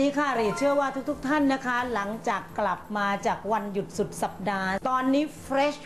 ดีค่ะรีเชื่อว่าทุกๆทท่านนะคะ หลังจากกลับมาจากวันหยุดสุดสัปดาห์ ตอนนี้เฟรช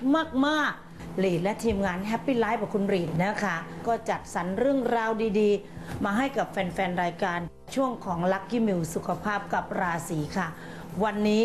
มากๆรีดและทีมงาน Happy Life กับคุณรีดนะคะ ก็จัดสรรเรื่องราวดีๆ มาให้กับแฟน ๆ รายการช่วงของ Lucky m i l สุขภาพกับราศีค่ะ วันนี้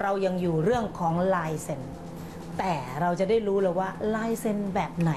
เรายังอยู่เรื่องของลายเซ็นแต่เราจะได้รู้เลยว่าลายเซ็นแบบไหน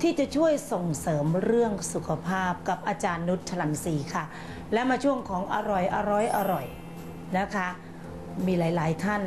ที่จะช่วยส่งเสริมเรื่องสุขภาพกับอาจารย์นุชฉลันศรีค่ะ และมาช่วงของอร่อยอร่อยอร่อยนะคะ มีหลาย ๆ ท่าน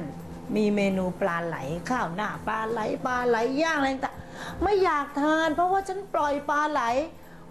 มีเมนูปลาไหล ข้าวหน้าปลาไหลปลาไหลย่างอะไรต่างไม่อยากทาน เพราะว่าฉันปล่อยปลาไหล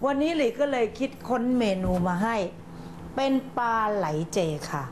วันนี้หลีก็เลยคิดค้นเมนูมาให้ เป็นปลาไหลเจค่ะ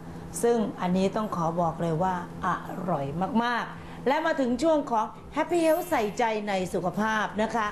ซึ่งอันนี้ต้องขอบอกเลยว่าอร่อยมากๆ และมาถึงช่วงของ Happy Health ใส่ใจในสุขภาพนะคะ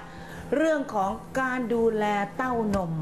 เรื่องของการดูแลเต้านม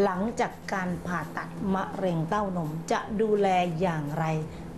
หลังจากการผ่าตัดมะเร็งเต้านมจะดูแลอย่างไร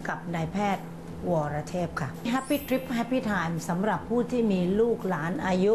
กับนายแพทย์วรเทพค่ะ Happy Trip Happy Time สำหรับผู้ที่มีลูกหลานอายุ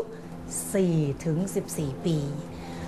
4 ถึง 14 ปี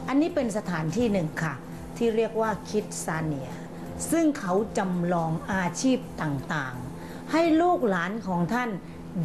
อันนี้เป็นสถานที่หนึ่งค่ะ ที่เรียกว่าคิดซาเนีย ซึ่งเขาจำลองอาชีพต่างๆ ให้ลูกหลานของท่าน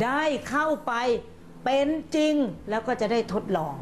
ได้เข้าไปเป็นจริงแล้วก็จะได้ทดลอง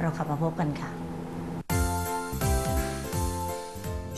เราขับมาพบกันค่ะ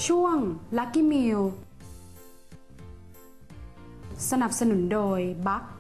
ช่วง Lucky Meal สนับสนุนโดยบัค1113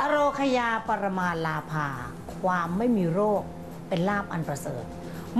อโรคยาปรมาลาภา ความไม่มีโรคเป็นลาบอันประเสริฐ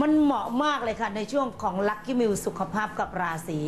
มันเหมาะมากเลยค่ะ ในช่วงของลั c กี้มิ l สุขภาพกับราศี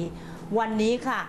วันนี้ค่ะ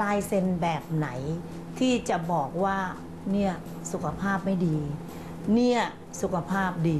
ลายเซ็นแบบไหนที่จะบอกว่าเนี่ยสุขภาพไม่ดี เนี่ยสุขภาพดี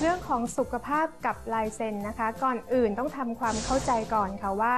เรื่องของสุขภาพกับลายเซ็นนะคะ ก่อนอื่นต้องทำความเข้าใจก่อนค่ะว่า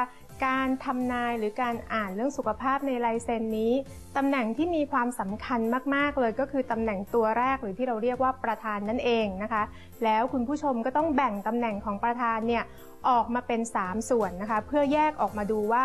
การทำนายหรือการอ่านเรื่องสุขภาพในลายเซ็นนี้ตำแหน่งที่มีความสำคัญมาก ๆ เลยก็คือตำแหน่งตัวแรกหรือที่เราเรียกว่าประธานนั่นเองนะคะ แล้วคุณผู้ชมก็ต้องแบ่งตำแหน่งของประธานเนี่ยออกมาเป็น 3 ส่วนนะคะ เพื่อแยกออกมาดูว่า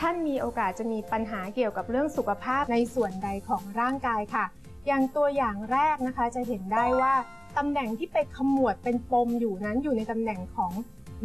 ท่านมีโอกาสจะมีปัญหาเกี่ยวกับเรื่องสุขภาพในส่วนใดของร่างกายค่ะ อย่างตัวอย่างแรกนะคะจะเห็นได้ว่าตำแหน่งที่ไปขมวดเป็นปมอยู่นั้นอยู่ในตำแหน่งของ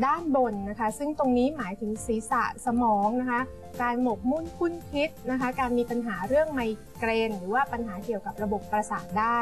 ด้านบนนะคะ ซึ่งตรงนี้หมายถึงศีรษะสมองนะคะ การหมกมุ่นคุ้นคิดนะคะ การมีปัญหาเรื่องไมเกรน หรือว่าปัญหาเกี่ยวกับระบบประสาทได้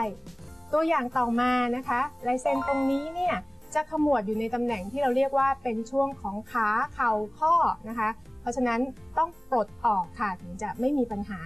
ตัวอย่างต่อมานะคะลายเซ็นตรงนี้เนี่ยจะขมวดอยู่ในตำแหน่งที่เราเรียกว่าเป็นช่วงของขาเข่าข้อนะคะ เพราะฉะนั้นต้องปลดออกค่ะถึงจะไม่มีปัญหา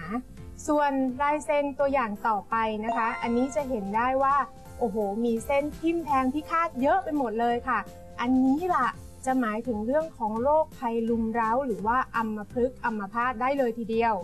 ส่วนลายเซ็นตัวอย่างต่อไปนะคะ อันนี้จะเห็นได้ว่าโอ้โห มีเส้นทิ่มแทงพิฆาตเยอะไปหมดเลยค่ะ อันนี้ล่ะจะหมายถึงเรื่องของโรคภัยลุมเร้า หรือว่าอัมพฤกษ์อัมพาตได้เลยทีเดียว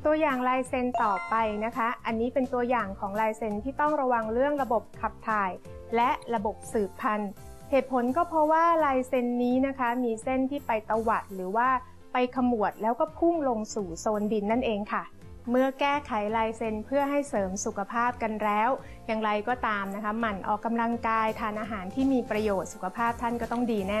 ตัวอย่างลายเซ็นต่อไปนะคะ อันนี้เป็นตัวอย่างของลายเซ็นที่ต้องระวังเรื่องระบบขับถ่าย และระบบสืบพันธุ์ เหตุผลก็เพราะว่าลายเซ็นนี้นะคะ มีเส้นที่ไปตวัดหรือว่า ไปขมวดแล้วก็พุ่งลงสู่โซนดินนั่นเองค่ะ เมื่อแก้ไขลายเซ็นเพื่อให้เสริมสุขภาพกันแล้ว อย่างไรก็ตามนะคะหมั่นออกกำลังกายทานอาหารที่มีประโยชน์สุขภาพท่านก็ต้องดีแน่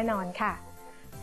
นอนค่ะ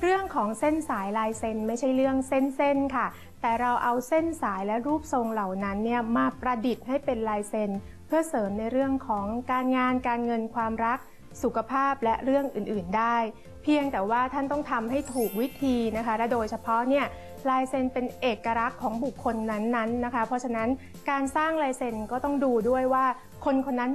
เรื่องของเส้นสายลายเซ็นไม่ใช่เรื่องเส้นๆค่ะ แต่เราเอาเส้นสายและรูปทรงเหล่านั้นเนี่ยมาประดิษฐ์ให้เป็นลายเซ็นเพื่อเสริมในเรื่องของการงานการเงินความรัก สุขภาพและเรื่องอื่นๆได้ เพียงแต่ว่าท่านต้องทำให้ถูกวิธีนะคะ และโดยเฉพาะเนี่ยลายเซ็นเป็นเอกลักษณ์ของบุคคลนั้นๆนนะคะ เพราะฉะนั้นการสร้างลายเซ็นก็ต้องดูด้วยว่า คนคนนั้น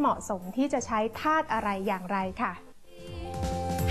เหมาะสมที่จะใช้ธาตุอะไรอย่างไรค่ะ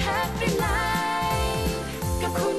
Happy Life กับคุณ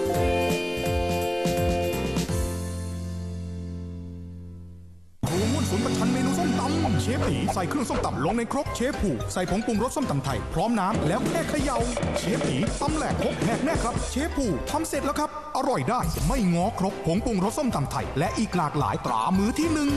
ฟตีใส่เครื่องส้มตำลงในครกเชฟผูใส่ผงปรุงรสส้มตำไทย พร้อมน้ำแล้วแค่เขย่าเชฟผีตำแหลกครกแหกแน่ครับ เชฟผูทำเสร็จแล้วครับ อร่อยได้ ไม่ง้อครกผงปรุงรสส้มตำไทย และอีกหลากหลายตรามือที่หนึ่ง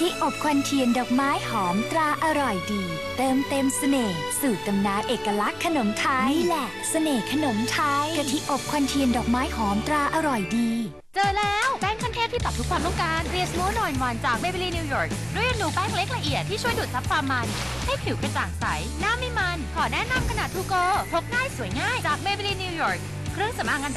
กะทิอบควันเทียนดอกไม้หอมตราอร่อยดี เติมเต็มเสน่ห์สูตรตำนานเอกลักษณ์ขนมไทยนี่แหละเสน่ห์ขนมไทยกะทิอบควันเทียนดอกไม้หอมตราอร่อยดี เจอแล้วแป้งขั้นเทพที่ตอบทุกความต้องการเรียสโมนอยวันจากเบเบลีนิวยอร์กด้วยอนูแป้งเล็กละเอียดที่ช่วยดูดซับความมัน ให้ผิวกระจ่างใส หน้าไม่มัน ขอแนะนำขนาดทูโกพกง่ายสวยง่ายจากเบเบลีนิวยอร์กเครื่องสำอางอัน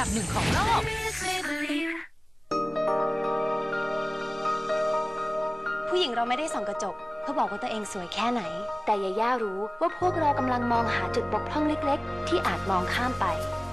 ดับหนึ่งของโลก ผู้หญิงเราไม่ได้ส่องกระจก เพื่อบอกว่าตัวเองสวยแค่ไหน แต่ยาย่ารู้ว่าพวกเรากำลังมองหาจุดบกพร่องเล็กๆ ที่อาจมองข้ามไป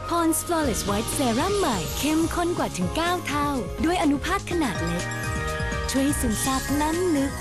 Pond's Flawless White Serum ใหม่เข้มข้นกว่าถึง 9 เท่า ด้วยอนุภาคขนาดเล็ก ช่วยซึมซาบน้ำลึก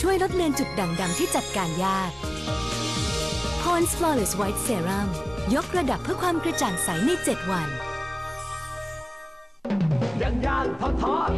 ช่วยลดเลือนจุดด่างดำที่จัดการยาก Pond's Flawless White Serum ยกระดับเพื่อความกระจ่างใสใน 7 วันย่างย่างทอดทอด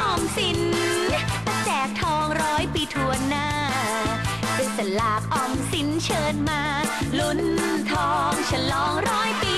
ออมสินออมสินแจกทองร้อยปีทั่วหน้าด้วยสลากออมสินเชิญมา ลุ้นทองฉลองร้อยปี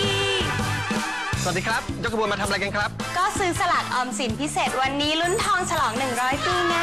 สวัสดีครับยกขบวนมาทำอะไรกันครับ ก็ซื้อสลากออมสินพิเศษวันนี้ลุ้นทองฉลอง 100 ปีไง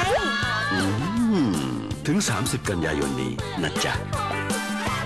ถึง 30 กันยายนนี้นะจ๊ะ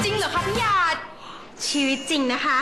จริงเหรอคะพี่หยาด ชีวิตจริงนะคะ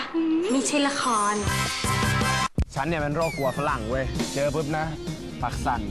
ไม่ใช่ละคร ฉันเนี่ยเป็นโรคกลัวฝรั่งเว้ย เจอปุ๊บนะ ปากสั่น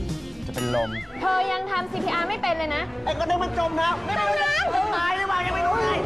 จะเป็นลม เธอยังทำ CPR ไม่เป็นเลยนะ ไอ้คนนึงมันจมน้ำไม่รู้นะตายหรือเปล่ายังไม่รู้เลย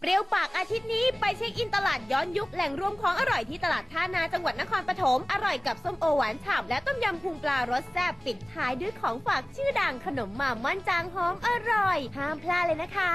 เปรี้ยวปากอาทิตย์นี้ไปเช็คอินตลาดย้อนยุคแหล่งรวมของอร่อยที่ตลาดท่านาจังหวัดนครปฐมอร่อยกับส้มโอหวานฉ่ำและต้มยำพุงปลารสแซ่บปิดท้ายด้วยของฝากชื่อดังขนมหม่าม่อนจางหอมอร่อย ห้ามพลาดเลยนะคะ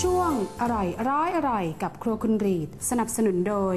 ช่วงอร่อยร้อยอร่อยกับครัวคุณรีด สนับสนุนโดย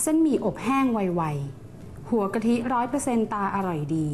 เส้นหมี่อบแห้งไวๆ หัวกะทิร้อยเปอร์เซนตาอร่อยดี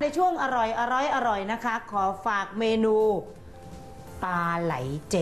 ในช่วงอร่อยอร่อยอร่อยนะคะ ขอฝากเมนูปลาไหลเจ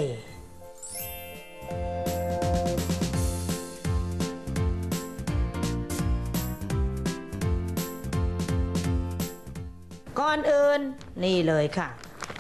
ก่อนอื่นนี่เลยค่ะ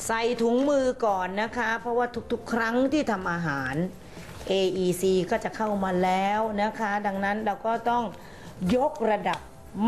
ใส่ถุงมือก่อนนะคะ เพราะว่าทุกๆ ครั้งที่ทำอาหาร AEC ก็จะเข้ามาแล้วนะคะ ดังนั้นเราก็ต้อง ยกระดับ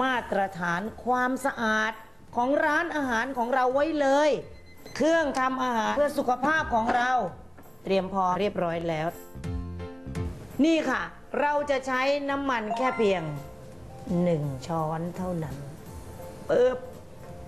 มาตรฐานความสะอาดของร้านอาหารของเราไว้เลย เครื่องทำอาหารเพื่อสุขภาพของเรา เตรียมพอเรียบร้อยแล้ว นี่ค่ะ เราจะใช้น้ำมันแค่เพียงหนึ่งช้อนเท่านั้นปึ๊บ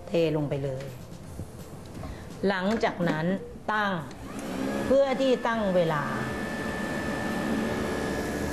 เทลงไปเลย หลังจากนั้นตั้งเพื่อที่ตั้งเวลา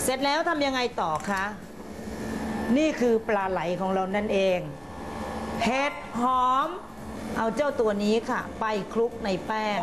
เสร็จแล้วทำยังไงต่อคะ นี่คือปลาไหลของเรานั่นเองเห็ดหอม เอาเจ้าตัวนี้ค่ะ ไปคลุกในแป้ง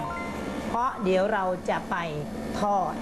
เพราะเดี๋ยวเราจะไปทอด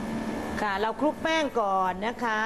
ค่ะ เราคลุกแป้งก่อนนะคะ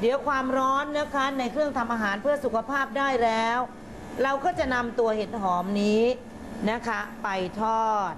เดี๋ยวความร้อนนะคะในเครื่องทำอาหารเพื่อสุขภาพได้แล้ว เราก็จะนำตัวเห็ดหอมนี้นะคะ ไปทอด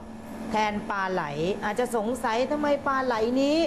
แทนปลาไหล อาจจะสงสัยทำไมปลาไหลนี้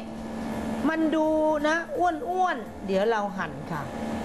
มันดูนะอ้วนๆเดี๋ยวเราหั่นค่ะ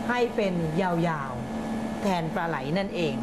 ให้เป็นยาวๆ แทนปลาไหลนั่นเอง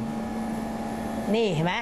นี่เห็นไหม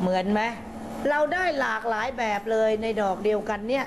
เหมือนไหมเราได้หลากหลายแบบเลยในดอกเดียวกันเนี่ย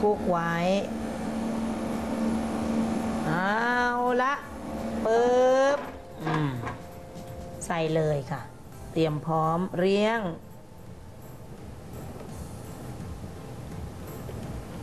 คลุกไว้เอาละปึ๊บอืมใส่เลยค่ะ เตรียมพร้อมเรียง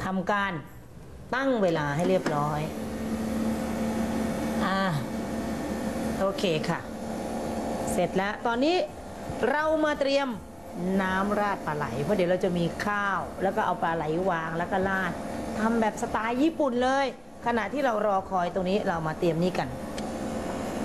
ทำการตั้งเวลาให้เรียบร้อย อ่าโอเคค่ะ เสร็จแล้วตอนนี้เรามาเตรียมน้ำราดปลาไหล เพราะเดี๋ยวเราจะมีข้าว แล้วก็เอาปลาไหลวางแล้วก็ราดทำแบบสไตล์ญี่ปุ่นเลย ขณะที่เรารอคอยตรงนี้เรามาเตรียมนี่กัน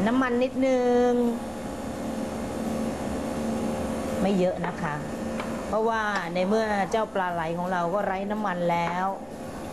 น้ำมันนิดนึง ไม่เยอะนะคะ เพราะว่าในเมื่อเจ้าปลาไหลของเราก็ไร้น้ำมันแล้ว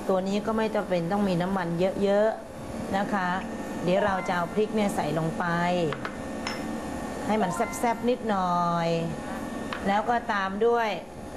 ตัวนี้ก็ไม่จำเป็นต้องมีน้ำมันเยอะๆนะคะ เดี๋ยวเราจะเอาพริกเนี่ยใส่ลงไป ให้มันแซ่บๆนิดหน่อย แล้วก็ตามด้วย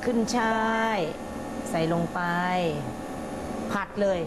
ขึ้นช่าย ใส่ลงไป ผัดเลย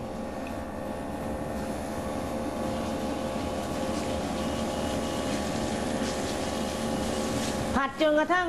ผัดจนกระทั่ง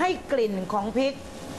ให้กลิ่นของพริก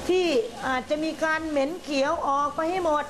ที่อาจจะมีการเหม็นเขียวออกไปให้หมด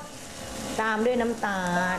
ตามด้วยน้ำตาล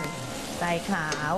ใส่ขาว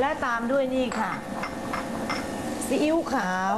และตามด้วยนี่ค่ะ ซีอิ๊วขาว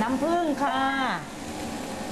น้ำผึ้งค่ะ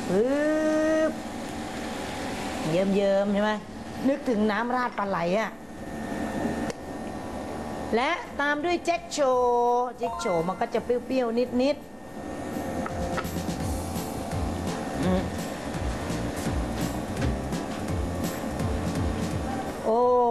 ปึ๊บเยิ้มเยิมใช่ไหมนึกถึงน้ำราดปลาไหลอะและตามด้วยเจ๊กโชว์เจ๊กโชมันก็จะเปรี้ยวๆนิดๆ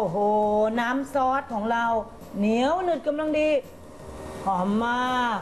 โอ้โห น้ำซอสของเรา เหนียวหนึดกำลังดี หอมมาก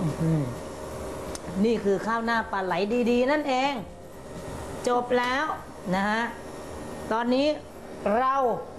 อื้อหือนี่คือข้าวหน้าปลาไหลดีๆ นั่นเอง จบแล้วนะฮะ ตอนนี้เรา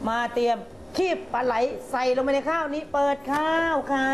มาเตรียมคีบปลาไหลใส่ลงไปในข้าวนี้ เปิดข้าวค่ะ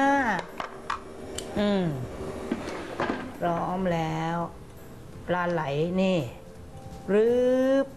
อืม พร้อมแล้ว ปลาไหลนี่รึบ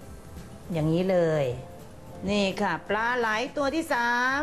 อย่างนี้เลย นี่ค่ะ ปลาไหลตัวที่สาม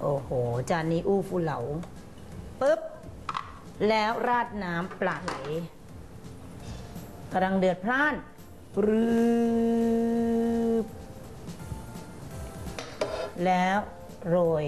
โอ้โห จานนี้อู้ฟูเหลาปึ๊บ แล้วราดน้ำปลาไหลกำลังเดือดพล่านปรืบแล้วโรย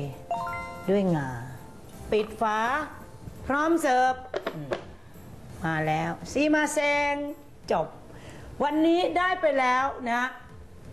ด้วยงา ปิดฝา พร้อมเสิร์ฟมมาแล้วซีมาเซงจบ วันนี้ได้ไปแล้วนะ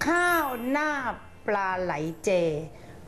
ข้าวหน้าปลาไหลเจ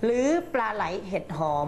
หรือปลาไหลเห็ดหอม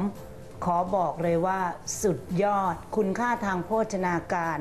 ขอบอกเลยว่าสุดยอดคุณค่าทางโภชนาการ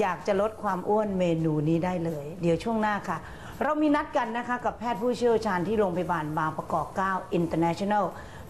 อยากจะลดความอ้วนเมนูนี้ได้เลย เดี๋ยวช่วงหน้าค่ะ เรามีนัดกันนะคะกับแพทย์ผู้เชี่ยวชาญที่โรงพยาบาลบางประกอบ 9 International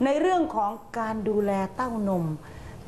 ในเรื่องของการดูแลเต้านม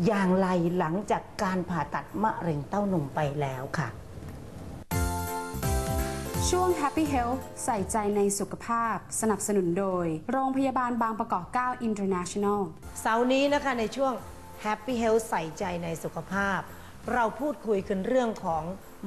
อย่างไรหลังจากการผ่าตัดมะเร็งเต้านมไปแล้วค่ะ ช่วง Happy Health ใส่ใจในสุขภาพ สนับสนุนโดย โรงพยาบาลบางประกอบ 9 International เสาร์นี้นะคะในช่วง Happy Health ใส่ใจในสุขภาพ เราพูดคุยกันเรื่องของ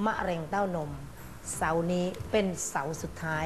มะเร็งเต้านม เสาร์นี้เป็นเสาร์สุดท้าย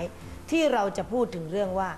ที่เราจะพูดถึงเรื่องว่า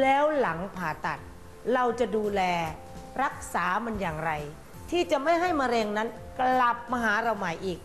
แล้วหลังผ่าตัด เราจะดูแลรักษามันอย่างไร ที่จะไม่ให้มะเร็งนั้นกลับมาหาเราใหม่อีก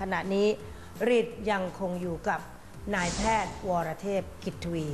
ขณะนี้ริดยังคงอยู่กับ นายแพทย์ วรเทพกิจทวี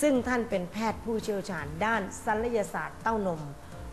ซึ่งท่านเป็นแพทย์ผู้เชี่ยวชาญด้านศัลยศาสตร์เต้านม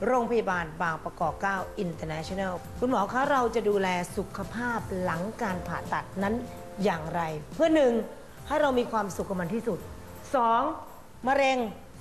โรงพยาบาลบางประกอบ 9 International คุณหมอคะเราจะดูแลสุขภาพหลังการผ่าตัดนั้นอย่างไร เพื่อหนึ่งให้เรามีความสุขกับมันที่สุด 2. มะเร็ง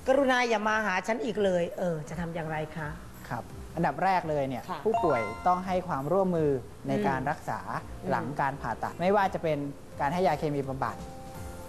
กรุณาอย่ามาหาฉันอีกเลย เออ จะทำอย่างไรคะ ครับ อันดับแรกเลยเนี่ยค่ะผู้ป่วยต้องให้ความร่วมมือในอืมการรักษาอืมหลังการผ่าตัด ไม่ว่าจะเป็นการให้ยาเคมีบำบัด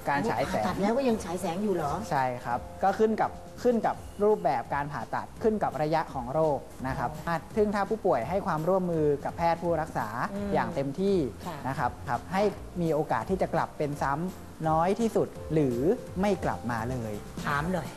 การฉายแสผ่งตัดแล้วก็ยังฉายแสงอยู่เหรอ ใช่ครับ ก็ขึ้นกับขึ้นกับรูปแบบการผ่าตัดขึ้นกับระยะของโรคนะครับอาจซึ่งถ้าผู้ป่วยให้ความร่วมมือกับแพทย์ผู้รักษาอืมอย่างเต็มที่ค่ะ นะครับครับ ให้มีโอกาสที่จะกลับเป็นซ้ำน้อยที่สุดหรือไม่กลับมาเลย ถามหน่อย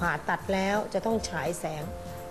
ผ่าตัดแล้วจะต้องฉายแสง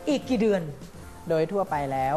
อีกกี่เดือน โดยทั่วไปแล้ว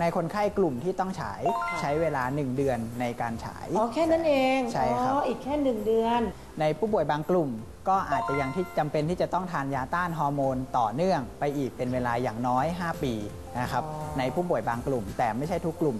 ในคนไข้กลุ่มที่ต้องฉายค่ะใช้เวลา 1 เดือนในการฉาย อ๋อแค่นั้นเองใช่ครับ อ๋ออีกแค่หนึ่งเดือน ในผู้ป่วยบางกลุ่ม ก็อาจจะยังที่จำเป็นที่จะต้องทานยาต้านฮอร์โมนต่อเนื่องไปอีกเป็นเวลาอย่างน้อย 5 ปีนะครับ อ๋อ ในผู้ป่วยบางกลุ่ม แต่ไม่ใช่ทุกกลุ่ม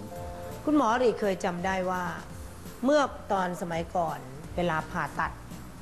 คุณหมอหรีเคยจำได้ว่า เมื่อตอนสมัยก่อนเวลาผ่าตัด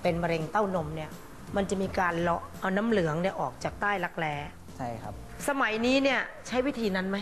เป็นมะเร็งเต้านมเนี่ย มันจะมีการเลาะเอาน้ำเหลืองเนี่ยออกจากใต้รักแร้ใช่ครับ สมัยนี้เนี่ยใช้วิธีนั้นไหม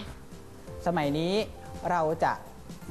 สมัยนี้เราจะ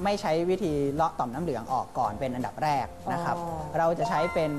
ไม่ใช้วิธีเลาะต่อมน้ำเหลืองออกก่อนเป็นอันดับแรกนะครับ อ๋อ เราจะใช้เป็น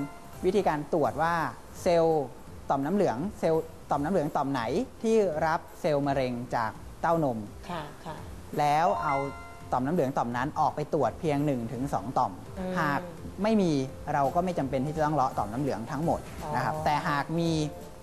วิธีการตรวจว่าเซลล์ต่อมน้ำเหลืองเซลล์ต่อมน้ำเหลืองต่อมไหนที่รับเซลล์มะเร็งจากเต้านม ค่ะค่ะ แล้วเอาต่อมน้ำเหลืองต่อมนั้นออกไปตรวจเพียง 1-2 ต่อม อืมหากไม่มีเราก็ไม่จำเป็นที่จะต้องเลาะต่อมน้ำเหลืองทั้งหมดนะครับ อ๋อ แต่หากมี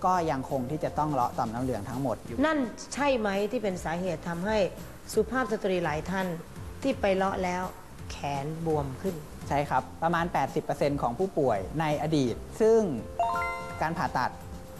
ก็ยังคงที่จะต้องเลาะต่อมน้ำเหลืองทั้งหมดอยู่ นั่นใช่ไหมที่เป็นสาเหตุทำให้ สุภาพสตรีหลายท่านที่ไปเลาะแล้วแขนบวมขึ้น ใช่ครับ ประมาณ 80%ของผู้ป่วยในอดีต ซึ่งการผ่าตัด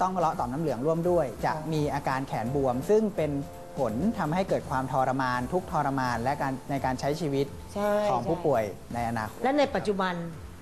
ต้องเลาะต่อมน้ำเหลืองร่วมด้วย จะมีอาการแขนบวม ซึ่งเป็นผลทำให้เกิดความทรมาน ทุกข์ทรมานและการในการใช้ชีวิตใช่ของผู้ใช่ ป่วยในอนาคต และในปัจจุบัน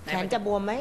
แขนจะบวมไหม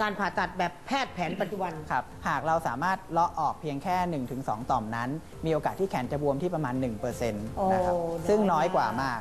การผ่าตัดแบบแพทย์แผนปัจจุบัน ครับหากเราสามารถเลาะออกเพียงแค่ 1-2 ต่อมนั้น มีโอกาสที่แขนจะบวมที่ประมาณ 1%นะครับโอ้ซึ่งน้น้ออยยมาก กว่ามาก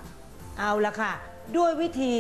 เอาละค่ะ ด้วยวิธี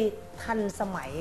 ทันสมัย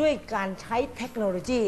ด้วยการใช้เทคโนโลยี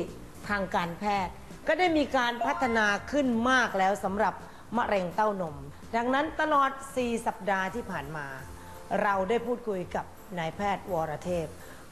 ทางการแพทย์ ก็ได้มีการพัฒนาขึ้นมากแล้วสำหรับมะเร็งเต้านม ดังนั้นตลอด 4 สัปดาห์ที่ผ่านมา เราได้พูดคุยกับนายแพทย์วรเทพ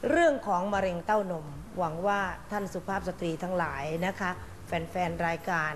เรื่องของมะเร็งเต้านม หวังว่าท่านสุภาพสตรีทั้งหลายนะคะ แฟน ๆ รายการ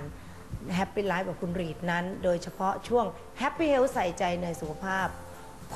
Happy Life กับคุณรีดนั้น โดยเฉพาะช่วง Happy Health ใส่ใจในสุขภาพ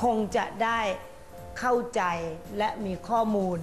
คงจะได้เข้าใจและมีข้อมูล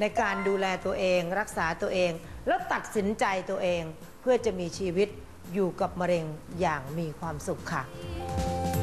ในการดูแลตัวเอง รักษาตัวเอง แล้วตัดสินใจตัวเอง เพื่อจะมีชีวิตอยู่กับมะเร็งอย่างมีความสุขค่ะ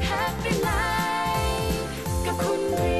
Happy Life กับคุณ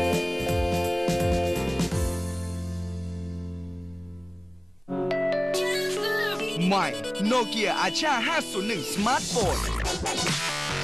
ใหม่โนเกียอาชา501สมาร์ทโฟน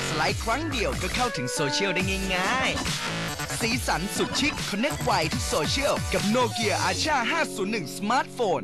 สไลด์ครั้งเดียวก็เข้าถึงโซเชียลได้ง่ายๆ สีสันสุดชิคคอนเน็กไวทุกโซเชียลกับโนเกียอาชา501สมาร์ทโฟน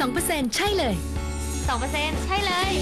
2%ใช่เลย 2%ใช่เลย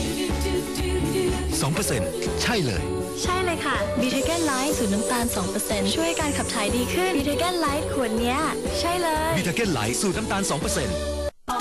2%ใช่เลย ใช่เลยค่ะบีเทเกนไลท์สูตรน้ำตาล 2%ช่วยการขับถ่ายดีขึ้นบีเทเกนไลท์ขวดเนี้ย ใช่เลยบิทาเกนไลท์สูตรน้ำตาล 2%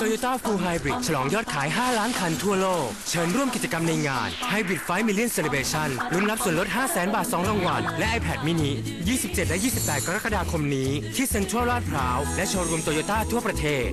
Toyota Full Hybrid ฉลองยอดขาย 5 ล้านคันทั่วโลก เชิญร่วมกิจกรรมในงาน Hybrid 5 Million Celebration ลุ้นรับส่วนลด 5 0 0 0 0 0 บาท 2 รางวัล และ iPad mini 27 และ 28 กรกฎาคมนี้ ที่เซ็นทรัลลาดพร้าว และโชว์รูมโตโยต้าทั่วประเทศ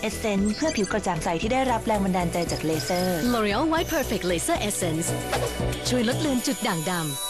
เอเซนเพื่อผิวกระจ่างใสที่ได้รับแรงบันดาลใจจากเลเซอร์ L'Oreal White Perfect Laser Essence ช่วยลดเลือนจุดด่างดำ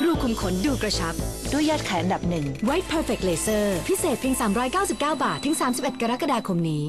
รูขุมขนดูกระชับ ด้วยยอดขายอันดับหนึ่ง White Perfect Laser พิเศษเพียง 399 บาท ถึง 31 กรกฎาคมนี้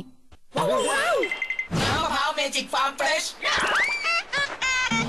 น้ำมะพร้าวเมจิกฟาร์มเฟรช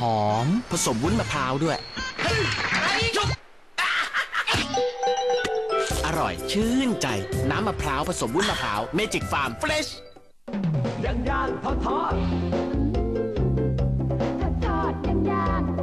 หอมผสมวุ้นมะพร้าวด้วย อร่อยชื่นใจ น้ำมะพร้าวผสมวุ้นมะพร้าวเมจิกฟาร์มเฟรชย่างย่างทอดทอดทอดย่างย่างอร่อย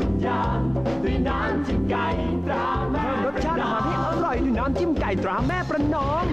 ทุกอย่างด้วยน้ำจิ้มไก่ตราแม่รสชาติอาหารที่อร่อยด้วยน้ำจิ้มไก่ตราแม่ประนอม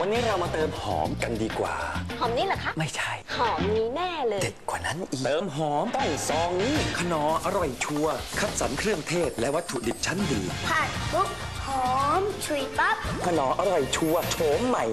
วันนี้เรามาเติมหอมกันดีกว่า หอมนี่เหรอคะ ไม่ใช่ หอมนี้แน่เลย เด็ดกว่านั้นอีก เติมหอมต้องซองนี้ขนออร่อยชัวร์คัดสรรเครื่องเทศและวัตถุดิบชั้นดีผัดปุ๊บหอมฉุยปั๊บขนออร่อยชัวร์โฉมใหม่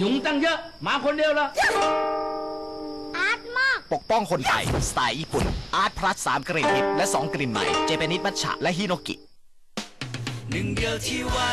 ยุงตั้งเยอะ มาคนเดียวละอาร์ตมาก ปกป้องคนไทย สไตล์ญี่ปุ่น อาร์ตพลัส3กลิ่นฮิตและ 2 กลิ่นใหม่ เจแปนิสมัชฉะและฮิโนกิ หนึ่งเดียวที่ไว้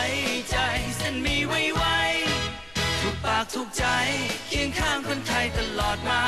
ใจเส้นมีไว้ไว้ถูกปากถูกใจ เคียงข้างคนไทยตลอดมา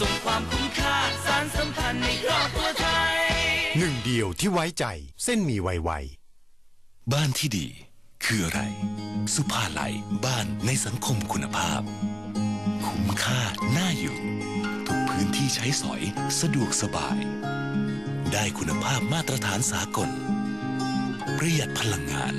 ส่งความคุ้มค่าสารสัมพันธ์ในครอบครัวไทย หนึ่งเดียวที่ไว้ใจเส้นหมีไวๆบ้านที่ดี คืออะไร สุภาลัยบ้านในสังคมคุณภาพ คุ้มค่าน่าอยู่ ทุกพื้นที่ใช้สอยสะดวกสบาย ได้คุณภาพมาตรฐานสากล ประหยัดพลังงาน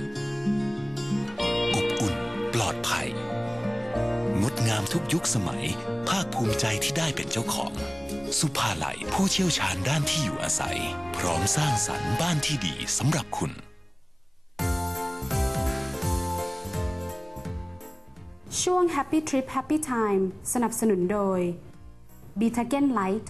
อบอุ่นปลอดภัย งดงามทุกยุคสมัย ภาคภูมิใจที่ได้เป็นเจ้าของ สุภาลัยผู้เชี่ยวชาญด้านที่อยู่อาศัย พร้อมสร้างสรรค์บ้านที่ดีสำหรับคุณ ช่วง Happy Trip Happy Time สนับสนุนโดย b e t a g e n Light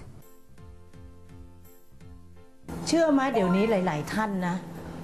เชื่อไหมเดี๋ยวนี้หลาย ๆ ท่านนะ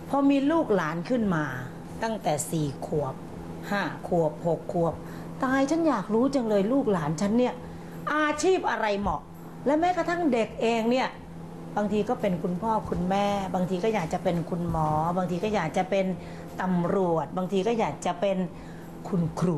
พอมีลูกหลานขึ้นมา ตั้งแต่สี่ขวบห้าขวบหกขวบ ตายฉันอยากรู้จังเลยลูกหลานฉันเนี่ย อาชีพอะไรเหมาะ และแม้กระทั่งเด็กเองเนี่ยบางทีก็เป็นคุณพ่อคุณแม่ บางทีก็อยากจะเป็นคุณหมอ บางทีก็อยากจะเป็นตำรวจ บางทีก็อยากจะเป็นคุณครู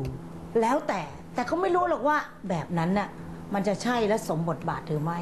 แล้วแต่แต่เขาไม่รู้หรอกว่าแบบนั้นน่ะมันจะใช่และสมบทบาทหรือไม่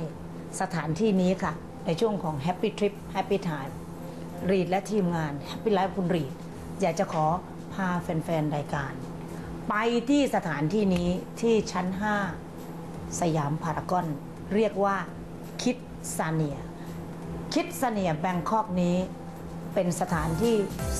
สถานที่นี้ค่ะ ในช่วงของ Happy Trip Happy Time รีดและทีมงาน Happy Life คุณรีด อยากจะขอพาแฟน ๆ รายการ ไปที่สถานที่นี้ที่ชั้น 5 สยามพารากอน เรียกว่าคิดซาเนีย คิดซาเนียแบงคอกนี้เป็นสถานที่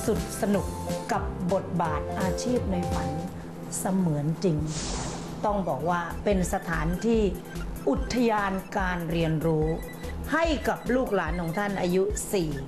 สุดสนุกกับบทบาทอาชีพในฝัน เสมือนจริง ต้องบอกว่าเป็นสถานที่อุทยานการเรียนรู้ ให้กับลูกหลานของท่านอายุ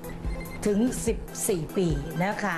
4 ถึง 14 ปีนะคะ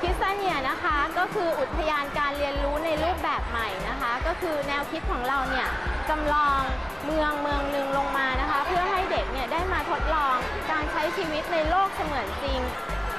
คิดซาเนียนะคะก็คืออุทยานการเรียนรู้ในรูปแบบใหม่นะคะ ก็คือแนวคิดของเราเนี่ยจำลองเมืองเมืองหนึ่งลงมานะคะ เพื่อให้เด็กเนี่ยได้มาทดลองการใช้ชีวิตในโลกเสมือนจริง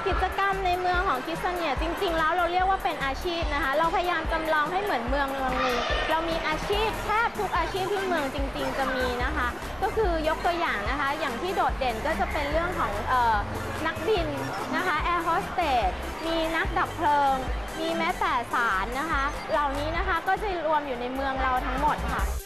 กิจกรรมในเมืองของคิดซาเนียจริง ๆ แล้วเราเรียกว่าเป็นอาชีพนะคะ เราพยายามจำลองให้เหมือนเมืองเมืองหนึ่งเรามีอาชีพแทบทุกอาชีพที่เมืองจริง ๆ จะมีนะคะ ก็คือยกตัวอย่างนะคะ อย่างที่โดดเด่นก็จะเป็นเรื่องของออนักบินนะคะแอร์โฮสเตสมีนักดับเพลิง มีแม้แต่ศาลนะคะ เหล่านี้นะคะก็จะรวมอยู่ในเมืองเราทั้งหมดค่ะ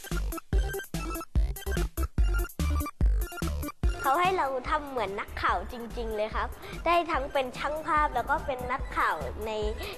เขาให้เราทำเหมือนนักข่าวจริง ๆ เลยครับ ได้ทั้งเป็นช่างภาพแล้วก็เป็นนักข่าวใน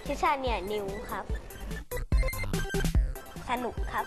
ทิชาเนียนิวครับ สนุกครับ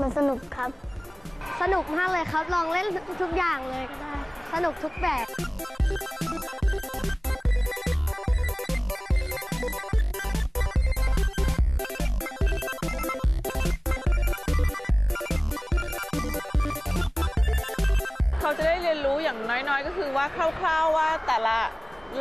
มันสนุกครับ สนุกมากเลยครับ ลองเล่นทุกอย่างเลยก็ได้ สนุกทุกแบบ นรู้อย่างน้อยๆ ก็คือว่าคร่าวๆว่าแต่ละ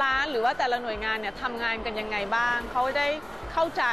ร้านหรือว่าแต่ละหน่วยงานเนี่ยทำงานกันยังไงบ้าง เขาได้เข้าใจ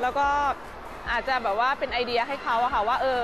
แล้วก็อาจจะแบบว่าเป็นไอเดียให้เขาอะค่ะว่าเออ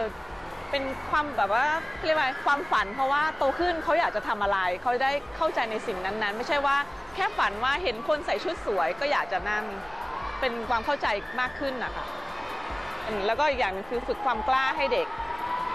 เป็นความแบบว่าเรียกว่าความฝันเพราะว่าโตขึ้นเขาอยากจะทำอะไร เขาได้เข้าใจในสิ่งนั้นๆ ไม่ใช่ว่าแค่ฝันว่าเห็นคนใส่ชุดสวยก็อยากจะนั่นเป็นความเข้าใจมากขึ้นนะคะอืมแล้วก็อีกอย่างหนึงคือฝึกความกล้าให้เด็ก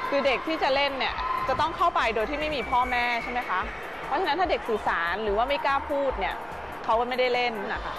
คือเด็กที่จะเล่นเนี่ย จะต้องเข้าไปโดยที่ไม่มีพ่อแม่ใช่ไหมคะ เพราะฉะนั้นถ้าเด็กสื่อสารหรือว่าไม่กล้าพูดเนี่ยเขาก็ไม่ได้เล่นนะคะ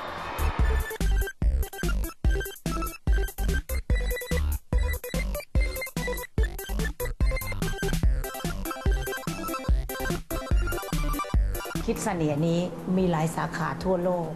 คิดเสนียนี้มีหลายสาขาทั่วโลก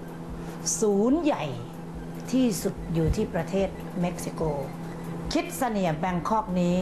ศูนย์ใหญ่ที่สุดอยู่ที่ประเทศเม็กซิโก คิดเสนียแบงคอกนี้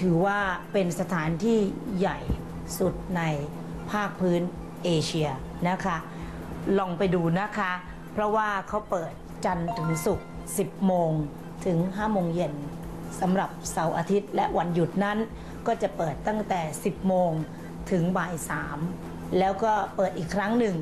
ถือว่าเป็นสถานที่ใหญ่สุดในภาคพื้นเอเชียนะคะ ลองไปดูนะคะ เพราะว่าเขาเปิดจันทร์ถึงศุกร์ 10 โมงถึง 5 โมงเย็นสำหรับเสาร์อาทิตย์และวันหยุดนั้นก็จะเปิดตั้งแต่ 10 โมงถึงบ่าย 3 แล้วก็เปิดอีกครั้งหนึ่ง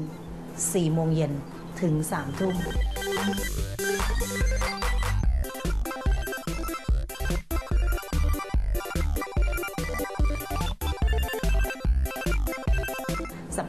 4 โมงเย็นถึง 3 ทุ่ม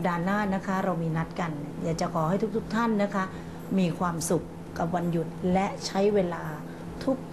ดาห์หน้านะคะ เรามีนัดกัน อยากจะขอให้ทุกๆทท่านนะคะ มีความสุขกับวันหยุดและใช้เวลา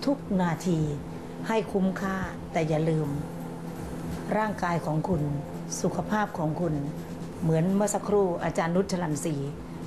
ทุก ๆ นาที ให้คุ้มค่าแต่อย่าลืม ร่างกายของคุณสุขภาพของคุณ เหมือนเมื่อสักครู่อาจารย์นุชชลันศรี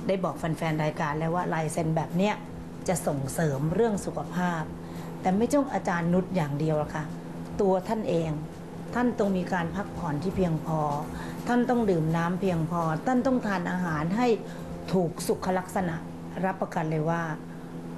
ได้บอกแฟน ๆ รายการแล้วว่าลายเซ็นแบบเนี้ยจะส่งเสริมเรื่องสุขภาพ แต่ไม่จ้องอาจารย์นุชอย่างเดียวหรอกค่ะตัวท่านเอง ท่านต้องมีการพักผ่อนที่เพียงพอ ท่านต้องดื่มน้ำเพียงพอ ท่านต้องทานอาหารให้ถูกสุขลักษณะ รับประกันเลยว่า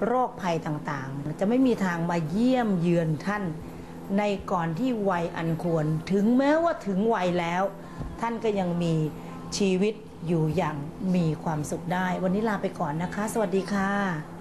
โรคภัยต่างๆ จะไม่มีทางมาเยี่ยมเยือนท่าน ในก่อนที่วัยอันควร ถึงแม้ว่าถึงวัยแล้ว ท่านก็ยังมีชีวิตอยู่อย่างมีความสุขได้ วันนี้ลาไปก่อนนะคะ สวัสดีค่ะ